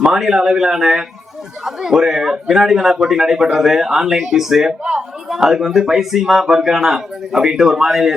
மாநில அளவிலான ஒரு வினாடி வினா போட்டி நடைபெற்றது ஆன்லைன் குவிஸ் அதுக்கு வந்து பைசிமா பர்கானா அப்படின்ட்டு ஒரு மாநில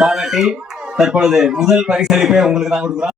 பாராட்டி தற்பொழுது முதல் பரிசளிப்பை உங்களுக்கு தான் கொடுக்குறோம்